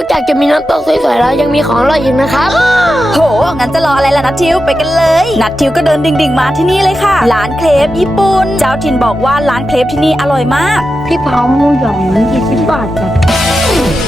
อกจากจะมีน้ำตกสวยๆแล้วยังมีของอร่อยอีกนะครับ โห งั้นจะรออะไรล่ะนัททิวไปกันเลย นัททิวก็เดินดิ่งๆมาที่นี่เลยค่ะ ร้านเครปญี่ปุ่น เจ้าถิ่นบอกว่าร้านเครปที่นี่อร่อยมาก พี่เผาหมูหยองยี่สิบบาทครับ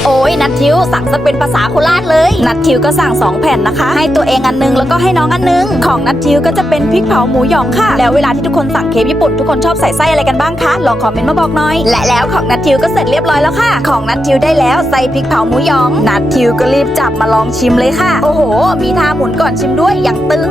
โอ้ยนัททิวสั่งซะเป็นภาษาโคราชเลย นัททิวก็สั่ง2แผ่นนะคะ ให้ตัวเองอันนึงแล้วก็ให้น้องอันนึง ของนัททิวก็จะเป็นพริกเผาหมูหยองค่ะ แล้วเวลาที่ทุกคนสั่งเคปญี่ปุ่นทุกคนชอบใส่ไส้อะไรกันบ้างคะ ลองคอมเมนต์มาบอกหน่อย และแล้วของนัททิวก็เสร็จเรียบร้อยแล้วค่ะ ของนัททิวได้แล้วใส่พริกเผาหมูหยอง นัททิวก็รีบจับมาลองชิมเลยค่ะ โอ้โห มีท่าหมุนก่อนชิมด้วยอย่างตึง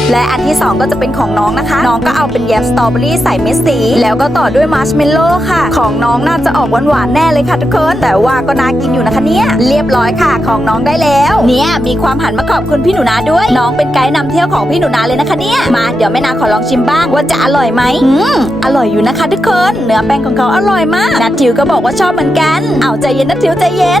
และอันที่ 2 ก็จะเป็นของน้องนะคะ น้องก็เอาเป็นแยมสตรอเบอรี่ใส่เม็ดสี แล้วก็ต่อด้วยมาร์ชเมลโล่ค่ะ ของน้องน่าจะออกหวานๆแน่เลยค่ะทุกคน แต่ว่าก็น่ากินอยู่นะคะเนี่ย เรียบร้อยค่ะของน้องได้แล้ว เนี่ยมีความหันมาขอบคุณพี่หนูนาด้วย น้องเป็นไกด์นำเที่ยวของพี่หนูนาเลยนะคะเนี่ยมาเดี๋ยวแม่นาขอลองชิมบ้างว่าจะอร่อยไหมอืมอร่อยอยู่นะคะทุกคนเนื้อแป้งของเขาอร่อยมากนัททิวก็บอกว่าชอบเหมือนกันเอาใจเย็นนัททิวใจเย็น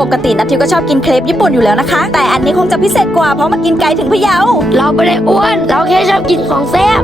ปกตินัททิวก็ชอบกินเครปญี่ปุ่นอยู่แล้วนะคะ แต่อันนี้คงจะพิเศษกว่าเพราะมากินไกลถึงพะเยาเราไม่ได้อ้วน เราแค่ชอบกินของแซ่บ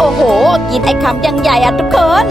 โอ้โห กินไอ้คำยังใหญ่อะทุกคน